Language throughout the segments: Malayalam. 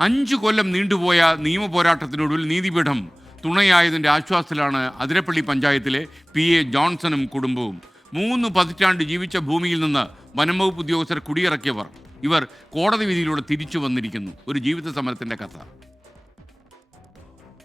അഞ്ചു കൊല്ലം നീണ്ടുപോയ നിയമ പോരാട്ടത്തിനൊടുവിൽ നീതിപീഠം തുണയായതിന്റെ ആശ്വാസത്തിലാണ് അതിരപ്പള്ളി പഞ്ചായത്തിലെ പി എ ജോൺസണും കുടുംബവും. മൂന്ന് പതിറ്റാണ്ട് ജീവിച്ച ഭൂമിയിൽ നിന്ന് വനംവകുപ്പ് ഉദ്യോഗസ്ഥർ കുടിയിറക്കിയവർ. ഇവർ കോടതി വിധിയിലൂടെ തിരിച്ചു വന്നിരിക്കുന്നു. ഒരു ജീവിത സമരത്തിന്റെ കഥ.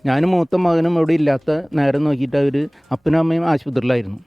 ഞാനും മൂത്ത മകനും അവിടെ ഇല്ലാത്ത നേരം നോക്കിയിട്ട് അവർ അപ്പനും അമ്മയും ആശുപത്രിയിലായിരുന്നു.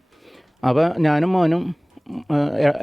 അപ്പോൾ ഞാനും മോനും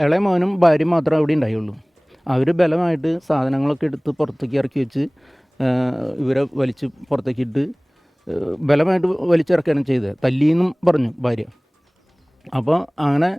ഇളയ മോനും ഭാര്യയും മാത്രമേ അവിടെ ഉണ്ടായുള്ളൂ. അവർ ബലമായിട്ട് സാധനങ്ങളൊക്കെ എടുത്ത് പുറത്തേക്ക് ഇറക്കി വെച്ച് ഇവരെ വലിച്ച് പുറത്തേക്ക് ഇട്ട് ബലമായിട്ട് വലിച്ചിറക്കുകയാണ് ചെയ്തത്. തല്ലിയെന്നും പറഞ്ഞു ഭാര്യ. അപ്പോൾ അങ്ങനെ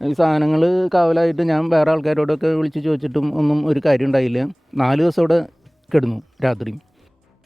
ഈ സാധനങ്ങൾ കാവലായിട്ട് ഞാൻ വേറെ ആൾക്കാരോടൊക്കെ വിളിച്ച് ചോദിച്ചിട്ടും ഒന്നും ഒരു കാര്യം ഉണ്ടായില്ല. നാല് ദിവസം അവിടെ കിടന്നു രാത്രി.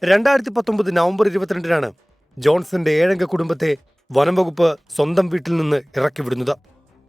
രണ്ടായിരത്തി പത്തൊമ്പത് നവംബർ ഇരുപത്തിരണ്ടിനാണ് ജോൺസന്റെ ഏഴംഗ കുടുംബത്തെ വനം വകുപ്പ് സ്വന്തം വീട്ടിൽ നിന്ന് ഇറക്കി വിടുന്നത്.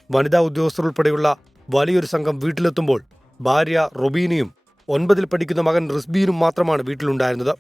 വനിതാ ഉദ്യോഗസ്ഥർ ഉൾപ്പെടെയുള്ള വലിയൊരു സംഘം വീട്ടിലെത്തുമ്പോൾ ഭാര്യ റൊബീനയും ഒൻപതിൽ പഠിക്കുന്ന മകൻ റിസ്ബീനും മാത്രമാണ് വീട്ടിലുണ്ടായിരുന്നത്.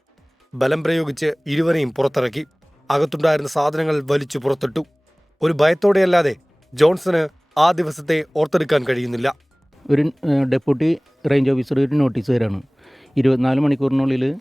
ബലം പ്രയോഗിച്ച് ഇരുവരെയും പുറത്തിറക്കി. അകത്തുണ്ടായിരുന്ന സാധനങ്ങൾ വലിച്ചു പുറത്തിട്ടു. ഒരു ഭയത്തോടെയല്ലാതെ ജോൺസന് ആ ദിവസത്തെ ഓർത്തെടുക്കാൻ കഴിയുന്നില്ല. ഒരു ഡെപ്യൂട്ടി റേഞ്ച് ഓഫീസർ ഒരു നോട്ടീസ് തരാണ്. ഇരുപത്തിനാല് മണിക്കൂറിനുള്ളിൽ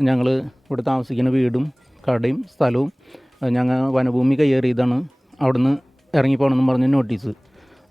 ഞങ്ങൾ ഇവിടെ താമസിക്കുന്ന വീടും കടയും സ്ഥലവും ഞങ്ങൾ വനഭൂമി കയ്യേറിയതാണ്. അവിടുന്ന് ഇറങ്ങിപ്പോകണമെന്ന് പറഞ്ഞ നോട്ടീസ്.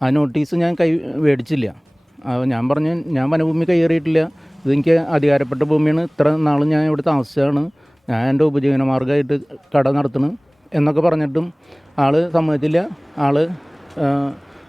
ആ നോട്ടീസ് ഞാൻ കൈ മേടിച്ചില്ല. ഞാൻ പറഞ്ഞു ഞാൻ വനഭൂമി കയ്യേറിയിട്ടില്ല ഇതെനിക്ക് അധികാരപ്പെട്ട ഭൂമിയാണ്. ഇത്ര നാൾ ഞാൻ ഇവിടെ താമസിച്ചതാണ്. ഞാൻ എന്റെ ഉപജീവന മാർഗമായിട്ട് കട നടത്തണം എന്നൊക്കെ പറഞ്ഞിട്ടും ആൾ സമ്മതിച്ചില്ല. ആൾ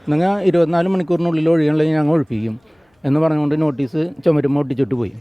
നിങ്ങൾ ഇരുപത്തിനാല് മണിക്കൂറിനുള്ളിൽ ഒഴിയണമെങ്കിൽ ഞങ്ങൾ ഒഴിപ്പിക്കും എന്ന് പറഞ്ഞുകൊണ്ട് നോട്ടീസ് ചുമരുമ്പോൾ ഒട്ടിച്ചിട്ട് പോയി.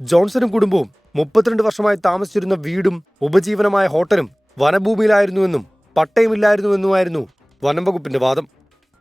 ജോൺസണും കുടുംബവും മുപ്പത്തിരണ്ട് വർഷമായി താമസിച്ചിരുന്ന വീടും ഉപജീവനമായ ഹോട്ടലും വനഭൂമിയിലായിരുന്നുവെന്നും പട്ടയമില്ലായിരുന്നുവെന്നുമായിരുന്നു വനം വകുപ്പിന്റെ വാദം.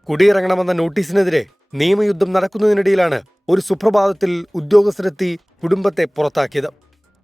കുടിയിറങ്ങണമെന്ന നോട്ടീസിനെതിരെ നിയമയുദ്ധം നടക്കുന്നതിനിടയിലാണ് ഒരു സുപ്രഭാതത്തിൽ ഉദ്യോഗസ്ഥരെത്തി കുടുംബത്തെ പുറത്താക്കിയത്.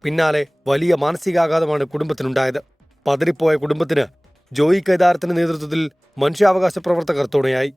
പിന്നാലെ വലിയ മാനസികാഘാതമാണ് കുടുംബത്തിനുണ്ടായത്. പതറിപ്പോയ കുടുംബത്തിന് ജോയി കേദാരത്തിന്റെ നേതൃത്വത്തിൽ മനുഷ്യാവകാശ പ്രവർത്തകർ തുണയായി.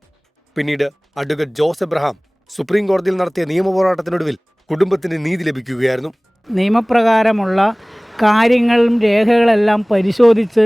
പിന്നീട് അഡ്വക്കേറ്റ് ജോസ് എബ്രഹാം സുപ്രീം കോടതിയിൽ നടത്തിയ നിയമപോരാട്ടത്തിനൊടുവിൽ കുടുംബത്തിന് നീതി ലഭിക്കുകയായിരുന്നു. നിയമപ്രകാരമുള്ള കാര്യങ്ങളും രേഖകളെല്ലാം പരിശോധിച്ച്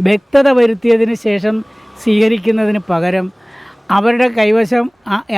വ്യക്തത വരുത്തിയതിന് ശേഷം സ്വീകരിക്കുന്നതിന് പകരം അവരുടെ കൈവശം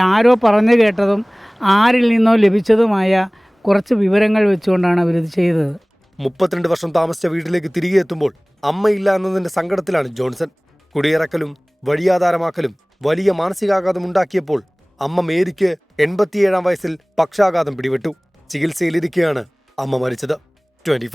ആരോ പറഞ്ഞു കേട്ടതും ആരിൽ നിന്നോ ലഭിച്ചതുമായ കുറച്ച് വിവരങ്ങൾ വെച്ചുകൊണ്ടാണ് അവരിത് ചെയ്തത്. മുപ്പത്തിരണ്ട് വർഷം താമസിച്ച വീട്ടിലേക്ക് തിരികെ എത്തുമ്പോൾ അമ്മയില്ല എന്നതിന്റെ സങ്കടത്തിലാണ് ജോൺസൺ. കുടിയിറക്കലും വഴിയാധാരമാക്കലും വലിയ മാനസികാഘാതം ഉണ്ടാക്കിയപ്പോൾ അമ്മ മേരിക്ക് എൺപത്തിയേഴാം വയസ്സിൽ പക്ഷാഘാതം പിടിപെട്ടു. ചികിത്സയിലിരിക്കെയാണ് അമ്മ മരിച്ചത്. ട്വന്റി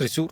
തൃശൂർ.